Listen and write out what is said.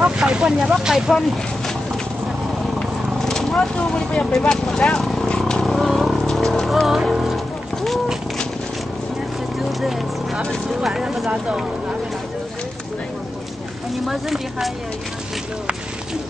พักไปพ่นอย่าพักไปพ่นพ่อจูมันไปอยากไปวัดหมดแล้ว他们吃完他们拿走，拿回来就。你们这里还有一个。